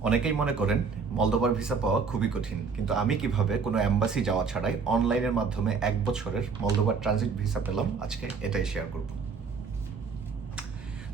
অনেকেই মনে করেন মলদোবার ভিসা পাওয়া খুবই কঠিন কিন্তু আমি কীভাবে কোনো অ্যাম্বাসি যাওয়া ছাড়াই অনলাইনের মাধ্যমে এক বছরের মলদোবার ট্রানজিট ভিসা পেলাম আজকে এটাই শেয়ার করব।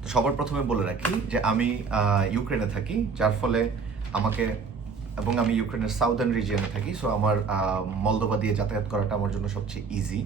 তো সবার প্রথমে বলে রাখি যে আমি ইউক্রেনে থাকি যার ফলে আমাকে এবং আমি ইউক্রেনের সাউদার্ন রিজিয়নে থাকি সো আমার মলদোবা দিয়ে যাতায়াত করাটা আমার জন্য সবচেয়ে ইজি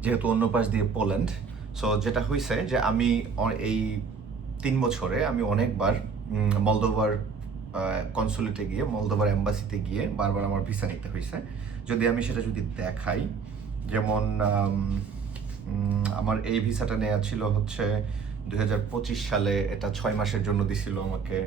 যেহেতু অন্য পাশ দিয়ে পোল্যান্ড। সো যেটা হয়েছে যে আমি এই তিন বছরে আমি অনেকবার উম, মলদোভার কনসুলেটে গিয়ে মলদোভার এম্বাসিতে গিয়ে বারবার আমার ভিসা নিতে হয়েছে। যদি আমি সেটা যদি দেখাই, যেমন আমার এই ভিসাটা নেওয়া ছিল হচ্ছে দুই হাজার পঁচিশ সালে, এটা ছয় মাসের জন্য দিছিল আমাকে।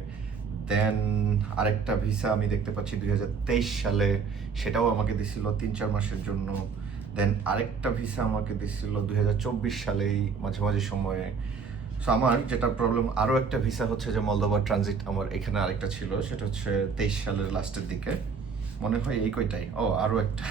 দেন আরেকটা ভিসা আমি দেখতে পাচ্ছি দুই হাজার তেইশ সালে, সেটাও আমাকে দিছিল তিন চার মাসের জন্য। দেন আরেকটা ভিসা আমাকে দিছিল দুই হাজার চব্বিশ সালেই মাঝে মাঝে সময়ে। সো আমার যেটা প্রবলেম আরও একটা ভিসা হচ্ছে যে মলদোবা ট্রানজিট আমার এখানে আরেকটা ছিল, সেটা হচ্ছে তেইশ সালের লাস্টের দিকে। মনে হয় এই কয়টাই? ও আরও একটা।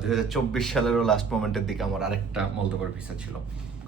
দুই হাজার চব্বিশ সালেরও লাস্ট মোমেন্টের দিকে আমার আরেকটা মলদোবার ভিসা ছিল।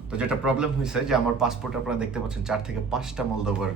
তো যেটা প্রবলেম হয়েছে যে আমার পাসপোর্ট আপনারা দেখতে পাচ্ছেন, চার থেকে পাঁচটা মলদোবার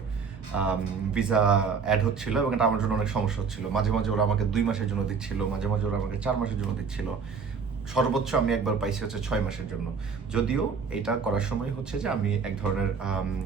ভিসা অ্যাড হচ্ছিল এবং এটা আমার জন্য অনেক সমস্যা হচ্ছিল। মাঝে মাঝে ওরা আমাকে দুই মাসের জন্য দিচ্ছিল, মাঝে মাঝে ওরা আমাকে চার মাসের জন্য দিচ্ছিল। সর্বোচ্চ আমি একবার পাইছি হচ্ছে ছয় মাসের জন্য। যদিও এটা করার সময় হচ্ছে যে আমি এক ধরনের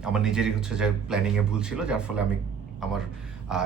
আমার নিজেরই হচ্ছে যে প্ল্যানিংয়ে ভুল ছিল, যার ফলে আমি আমার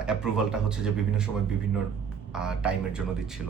অ্যাপ্রুভালটা হচ্ছে যে বিভিন্ন সময় বিভিন্ন টাইমের জন্য দিচ্ছিল।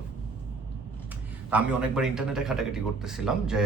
তা আমি অনেকবার ইন্টারনেটে ঘাটাঘাটি করতেছিলাম যে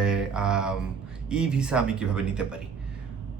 ই ভিসা আমি কীভাবে নিতে পারি?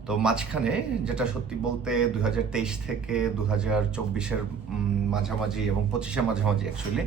তো মাঝখানে যেটা সত্যি বলতে দুই হাজার তেইশ থেকে দু হাজার চব্বিশের মাঝামাঝি এবং পঁচিশের মাঝামাঝি অ্যাকচুয়ালি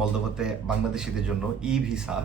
মলদোভাতে বাংলাদেশিদের জন্য ই ভিসা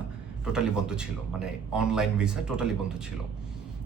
টোটালি বন্ধ ছিল। মানে অনলাইন ভিসা টোটালি বন্ধ ছিল।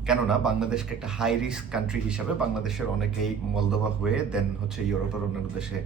কেননা বাংলাদেশকে একটা হাই রিস্ক কান্ট্রি হিসাবে বাংলাদেশের অনেকেই মলদোভা হয়ে দেন হচ্ছে ইউরোপের অন্যান্য দেশে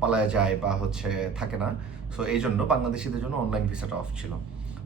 পালায়া যায় বা হচ্ছে থাকে না। সো এই জন্য বাংলাদেশিদের জন্য অনলাইন ভিসাটা অফ ছিল।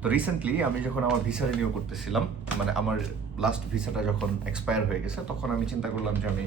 তো রিসেন্টলি আমি যখন আমার ভিসা রিনিউ করতেছিলাম মানে আমার লাস্ট ভিসাটা যখন এক্সপায়ার হয়ে গেছে, তখন আমি চিন্তা করলাম যে আমি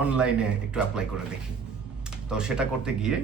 অনলাইনে একটু অ্যাপ্লাই করে দেখি। তো সেটা করতে গিয়ে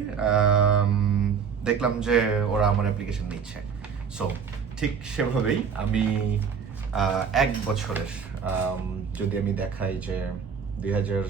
দেখলাম যে ওরা আমার অ্যাপ্লিকেশন নিচ্ছে। সো ঠিক সেভাবেই আমি এক বছরের যদি আমি দেখাই যে দুই হাজার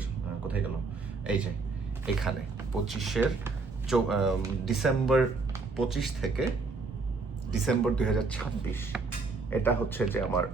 কোথায় গেল? এই যে, এখানে, পঁচিশের ডিসেম্বর পঁচিশ থেকে ডিসেম্বর দুই হাজার ছাব্বিশ। এটা হচ্ছে যে আমার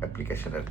অ্যাপ্লিকেশনের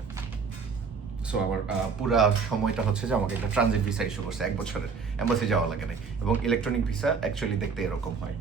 সো আমার পুরা সময়টা হচ্ছে যে আমাকে একটা ট্রানজিট ভিসা ইস্যু করছে এক বছরের। এম্বাসি যাওয়া লাগে নাই। এবং ইলেকট্রনিক ভিসা অ্যাকচুয়ালি দেখতে এরকম হয়।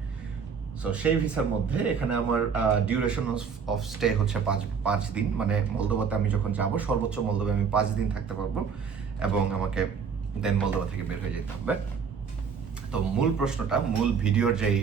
সো সেই ভিসার মধ্যে এখানে আমার ডিউরেশন অফ স্টে হচ্ছে পাঁচ পাঁচ দিন। মানে মলদোবাতে আমি যখন যাব, সর্বোচ্চ মলদোবা আমি পাঁচ দিন থাকতে পারব। এবং আমাকে দেন মলদোবা থেকে বের হয়ে যেতে হবে। তো মূল প্রশ্নটা, মূল ভিডিওর যেই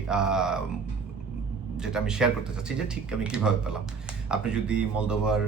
যেটা আমি শেয়ার করতে চাচ্ছি যে ঠিক আমি কীভাবে পেলাম। আপনি যদি মলদোভার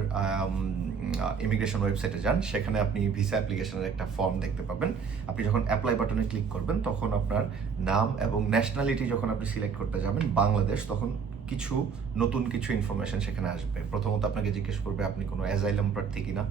ইমিগ্রেশন ওয়েবসাইটে যান, সেখানে আপনি ভিসা অ্যাপ্লিকেশনের একটা ফর্ম দেখতে পাবেন। আপনি যখন অ্যাপ্লাই বাটনে ক্লিক করবেন, তখন আপনার নাম এবং ন্যাশনালিটি যখন আপনি সিলেক্ট করতে যাবেন, বাংলাদেশ, তখন কিছু নতুন কিছু ইনফরমেশন সেখানে আসবে। প্রথমত আপনাকে জিজ্ঞেস করবে, আপনি কোনো অ্যাজাইলাম প্রার্থী কিনা?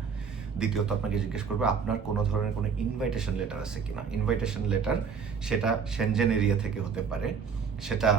দ্বিতীয়ত আপনাকে জিজ্ঞেস করবে, আপনার কোনো ধরনের কোনো ইনভাইটেশন লেটার আছে কিনা? ইনভাইটেশন লেটার সেটা সেনজেন এরিয়া থেকে হতে পারে। সেটা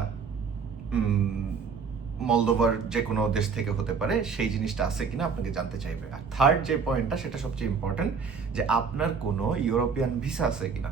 মলদোভার যে কোনো দেশ থেকে হতে পারে, সেই জিনিসটা আছে কিনা আপনাকে জানতে চাইবে। আর থার্ড যে পয়েন্টটা সেটা সবচেয়ে ইম্পর্টেন্ট যে আপনার কোনো ইউরোপিয়ান ভিসা আছে কিনা।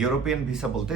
ইউরোপিয়ান ভিসা বলতে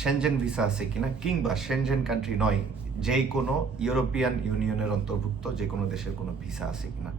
সেনজেন ভিসা আছে কিনা, কিংবা সেনজেন কান্ট্রি নয় যেই কোনো ইউরোপিয়ান ইউনিয়নের অন্তর্ভুক্ত যে কোনো দেশের কোনো ভিসা আছে কিনা।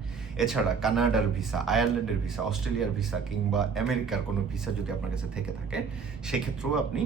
এছাড়া কানাডার ভিসা আয়ারল্যান্ডের ভিসা অস্ট্রেলিয়ার ভিসা কিংবা আমেরিকার কোনো ভিসা যদি আপনার কাছে থেকে থাকে, সেক্ষেত্রেও আপনি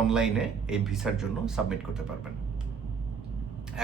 অনলাইনে এই ভিসার জন্য সাবমিট করতে পারবেন।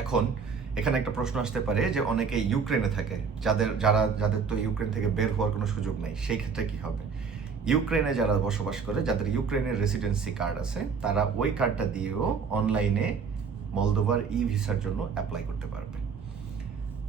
এখন এখানে একটা প্রশ্ন আসতে পারে যে অনেকে ইউক্রেনে থাকে, যাদের, যারা, যাদের তো ইউক্রেন থেকে বের হওয়ার কোনো সুযোগ নেই, সেই ক্ষেত্রে কি হবে? ইউক্রেনে যারা বসবাস করে, যাদের ইউক্রেনের রেসিডেন্সি কার্ড আছে, তারা ওই কার্ডটা দিয়েও অনলাইনে মলদোভার ই ভিসার জন্য অ্যাপ্লাই করতে পারবে।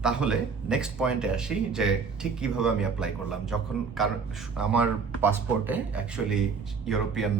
তাহলে নেক্সট পয়েন্টে আসি যে ঠিক কীভাবে আমি অ্যাপ্লাই করলাম। যখন কারণ আমার পাসপোর্টে অ্যাকচুয়ালি ইউরোপিয়ান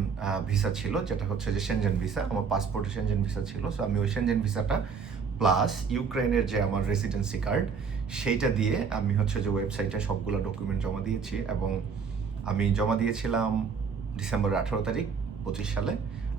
ভিসা ছিল, যেটা হচ্ছে যে সেনজেন ভিসা আমার পাসপোর্টে সেনজেন ভিসা ছিল সো আমি ওই সেনজেন ভিসাটা প্লাস ইউক্রেনের যে আমার রেসিডেন্সি কার্ড সেইটা দিয়ে আমি হচ্ছে যে ওয়েবসাইটে সবগুলো ডকুমেন্ট জমা দিয়েছি এবং আমি জমা দিয়েছিলাম ডিসেম্বর আঠারো তারিখ, পঁচিশ সালে।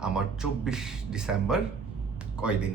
আমার চব্বিশ ডিসেম্বর কয়দিন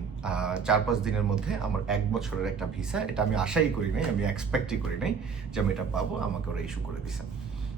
চার পাঁচ দিনের মধ্যে আমার এক বছরের একটা ভিসা এটা আমি আশাই করি নাই, আমি এক্সপেক্টই করি নাই যে আমি এটা পাবো, আমাকে ওরা ইস্যু করে দিছে।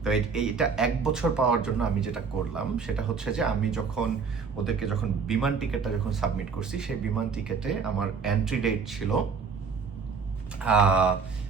তো এই- এইটা এক বছর পাওয়ার জন্য আমি যেটা করলাম, সেটা হচ্ছে যে আমি যখন ওদেরকে যখন বিমান টিকিটটা যখন সাবমিট করছি, সেই বিমান টিকিটে আমার এন্ট্রি ডেট ছিল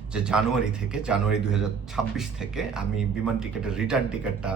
যে জানুয়ারি থেকে, জানুয়ারি দুই হাজার ছাব্বিশ থেকে আমি বিমান টিকিটের রিটার্ন টিকিটটা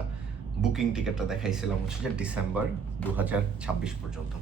বুকিং টিকিটটা দেখাইছিলাম হচ্ছে যে ডিসেম্বর দু হাজার ছাব্বিশ পর্যন্ত।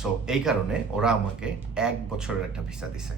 সো এই কারণে ওরা আমাকে এক বছরের একটা ভিসা দিছে।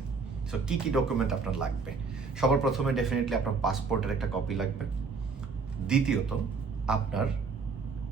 সো কি কি ডকুমেন্ট আপনার লাগবে? সবার প্রথমে ডেফিনেটলি আপনার পাসপোর্টের একটা কপি লাগবে। দ্বিতীয়ত, আপনার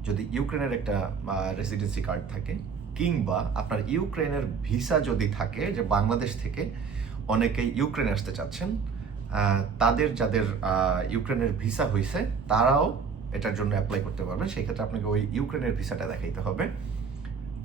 যদি ইউক্রেনের একটা রেসিডেন্সি কার্ড থাকে, কিংবা আপনার ইউক্রেনের ভিসা যদি থাকে, যে বাংলাদেশ থেকে অনেকেই ইউক্রেনে আসতে চাচ্ছেন তাদের যাদের ইউক্রেনের ভিসা হয়েছে তারাও এটার জন্য অ্যাপ্লাই করতে পারবেন সেই ক্ষেত্রে আপনাকে ওই ইউক্রেনের ভিসাটা দেখাইতে হবে।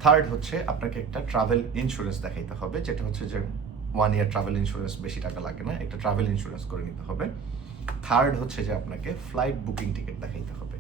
থার্ড হচ্ছে আপনাকে একটা ট্রাভেল ইন্স্যুরেন্স দেখাইতে হবে, যেটা হচ্ছে যে ওয়ান ইয়ার ট্রাভেল ইন্স্যুরেন্স বেশি টাকা লাগে না, একটা ট্রাভেল ইন্স্যুরেন্স করে নিতে হবে। থার্ড হচ্ছে যে আপনাকে ফ্লাইট বুকিং টিকিট দেখাইতে হবে।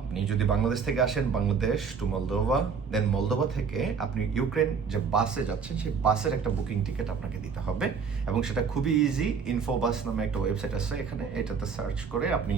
আপনি যদি বাংলাদেশ থেকে আসেন, Bangladesh to Moldova then Moldova থেকে আপনি ইউক্রেন যে বাসে যাচ্ছেন, সেই বাসের একটা বুকিং টিকিট আপনাকে দিতে হবে। এবং সেটা খুবই ইজি ইনফো বাস নামে একটা ওয়েবসাইট আছে, এখানে এটাতে সার্চ করে আপনি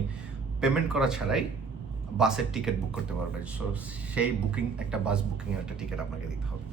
পেমেন্ট করা ছাড়াই বাসের টিকিট বুক করতে পারবেন। সো সেই বুকিং একটা বাস বুকিং এর একটা টিকিট আপনাকে দিতে হবে।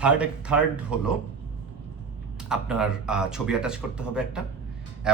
থার্ড এক থার্ড হলো আপনার ছবি অ্যাটাচ করতে হবে একটা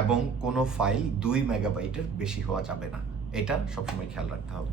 এবং কোনো ফাইল দুই মেগাবাইটের বেশি হওয়া যাবে না। এটা সবসময় খেয়াল রাখতে হবে।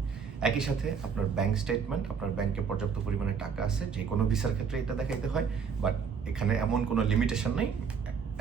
একই সাথে আপনার ব্যাংক স্টেটমেন্ট আপনার ব্যাংকে পর্যাপ্ত পরিমাণে টাকা আছে, যে কোনো ভিসার ক্ষেত্রে এটা দেখাইতে হয় বাট এখানে এমন কোনো লিমিটেশন নেই।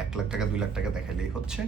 এক লাখ টাকা, দুই লাখ টাকা দেখাইলেই হচ্ছে।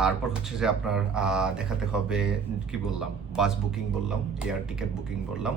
তারপর হচ্ছে যে আপনার দেখাতে হবে, কি বললাম, বাস বুকিং বললাম, এয়ার টিকিট বুকিং বললাম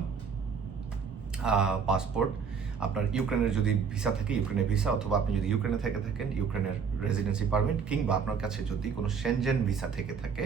পাসপোর্ট। আপনার ইউক্রেনের যদি ভিসা থাকে, ইউক্রেনের ভিসা, অথবা আপনি যদি ইউক্রেনে থেকে থাকেন, ইউক্রেনের রেসিডেন্সি পারমিট কিংবা আপনার কাছে যদি কোনো সেনজেন ভিসা থেকে থাকে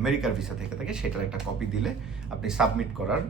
আমেরিকার ভিসা থেকে থাকে, সেটার একটা কপি দিলে আপনি সাবমিট করার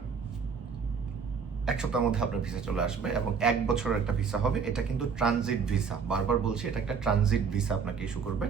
এক সপ্তাহের মধ্যে আপনার ভিসা চলে আসবে এবং এক বছরের একটা ভিসা হবে। এটা কিন্তু ট্রানজিট ভিসা বারবার বলছি, এটা একটা ট্রানজিট ভিসা আপনাকে ইস্যু করবে,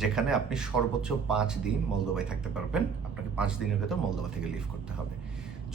যেখানে আপনি সর্বোচ্চ পাঁচ দিন মলদোবায় থাকতে পারবেন। আপনাকে পাঁচ দিনের ভেতর মলদোবা থেকে লিভ করতে হবে।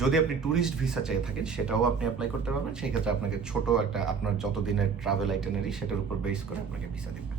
যদি আপনি ট্যুরিস্ট ভিসা চেয়ে থাকেন, সেটাও আপনি অ্যাপ্লাই করতে পারবেন। সেই ক্ষেত্রে আপনাকে ছোট একটা, আপনার যত দিনের ট্রাভেল আইটেনারি সেটার উপর বেস করে আপনাকে ভিসা দিবে।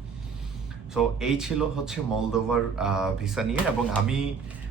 সো এই ছিল হচ্ছে মলদোভার ভিসা নিয়ে এবং আমি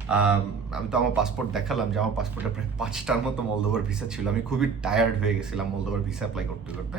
আম, তো আমার পাসপোর্ট দেখালাম যে আমার পাসপোর্টে প্রায় পাঁচটার মতো মলদোভার ভিসা ছিল। আমি খুবই টায়ার্ড হয়ে গেছিলাম মলদোভার ভিসা অ্যাপ্লাই করতে করতে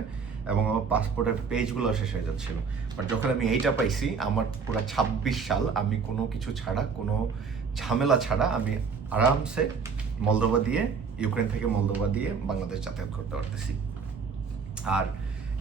এবং আমার পাসপোর্টের পেজগুলো শেষ হয়ে যাচ্ছিল। বাট যখন আমি এইটা পাইছি আমার পুরো ছাব্বিশ সাল আমি কোনো কিছু ছাড়া কোনো ঝামেলা ছাড়া আমি আরামসে মলদোভা দিয়ে ইউক্রেন থেকে মলদোভা দিয়ে বাংলাদেশ যাতায়াত করতে পারতেছি। আর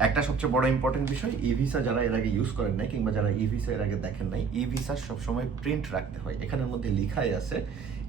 একটা সবচেয়ে বড় ইম্পর্টেন্ট বিষয় ই ভিসা যারা এর আগে ইউজ করেন নাই কিংবা যারা ই ভিসা এর আগে দেখেন নাই ই ভিসা সবসময় প্রিন্ট রাখতে হয়। এখানের মধ্যে লেখাই আছে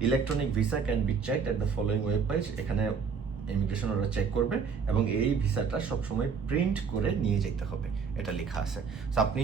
electronic visa can be check at the following web page এখানে ইমিগ্রেশন ওরা চেক করবে এবং এই ভিসাটা সবসময় প্রিন্ট করে নিয়ে যেতে হবে। এটা লেখা আছে। তো আপনি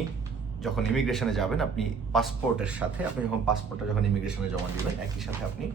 যখন ইমিগ্রেশনে যাবেন, আপনি পাসপোর্টের সাথে, আপনি যখন পাসপোর্টটা যখন ইমিগ্রেশনে জমা দিবেন, একই সাথে আপনি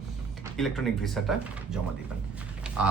ইলেকট্রনিক ভিসাটা জমা দিবেন।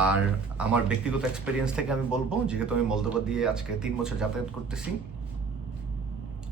আর আমার ব্যক্তিগত এক্সপিরিয়েন্স থেকে আমি বলব, যেহেতু আমি মলদোভা দিয়ে আজকে তিন বছর যাতায়াত করতেছি,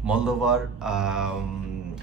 মলদোভার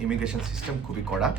ইমিগ্রেশন সিস্টেম খুবই কড়া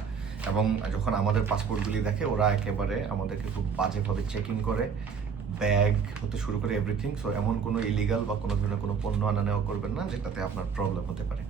এবং যখন আমাদের পাসপোর্টগুলি দেখে, ওরা একেবারে আমাদেরকে খুব বাজেভাবে চেকিং করে ব্যাগ হতে শুরু করে এভরিথিং সো এমন কোনো ইলিগাল বা কোনো ধরনের কোনো পণ্য আনা নেওয়া করবেন না, যেটাতে আপনার প্রবলেম হতে পারে।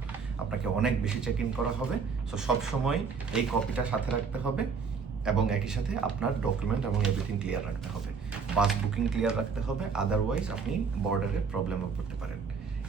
আপনাকে অনেক বেশি চেকিং করা হবে সো সবসময় এই কপিটা সাথে রাখতে হবে এবং একই সাথে আপনার ডকুমেন্ট এবং এভরিথিং ক্লিয়ার রাখতে হবে। বাস বুকিং ক্লিয়ার রাখতে হবে আদারওয়াইজ আপনি বর্ডারে প্রবলেমও পড়তে পারেন।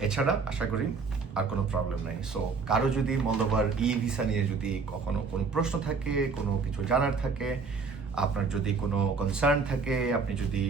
এছাড়া আশা করি আর কোনো প্রবলেম নাই। সো কারও যদি মলদোবার ই ভিসা নিয়ে যদি কখনো কোনো প্রশ্ন থাকে, কোনো কিছু জানার থাকে, আপনার যদি কোনো কনসার্ন থাকে, আপনি যদি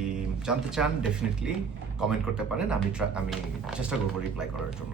জানতে চান ডেফিনেটলি কমেন্ট করতে পারেন। আমি আমি চেষ্টা করব রিপ্লাই করার জন্য।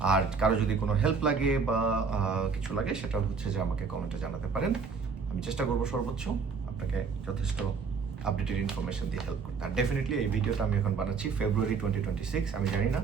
আর কারও যদি কোনো হেল্প লাগে বা কিছু লাগে, সেটা হচ্ছে যে আমাকে কমেন্টে জানাতে পারেন। আমি চেষ্টা করব সর্বোচ্চ। আপনাকে যথেষ্ট আপডেটেড ইনফরমেশন দিয়ে হেল্প করতে। আর ডেফিনেটলি এই ভিডিওটা আমি এখন বানাচ্ছি ফেব্রুয়ারি টোয়েন্টি টোয়েন্টি সিক্স আমি জানি না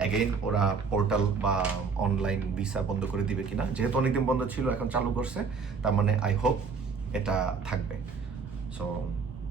অ্যাগেইন ওরা পোর্টাল বা অনলাইন ভিসা বন্ধ করে দিবে কিনা। যেহেতু অনেকদিন বন্ধ ছিল, এখন চালু করছে, তার মানে আই হোপ এটা থাকবে। সো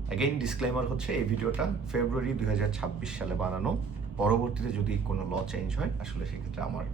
অ্যাগেইন ডিসক্লেমার হচ্ছে এই ভিডিওটা ফেব্রুয়ারি দু হাজার ছাব্বিশ সালে বানানো। পরবর্তীতে যদি কোনো ল চেঞ্জ হয়, আসলে সেক্ষেত্রে আমার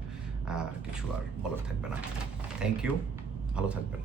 কিছু আর বলার থাকবে না। থ্যাংক ইউ ভালো থাকবেন।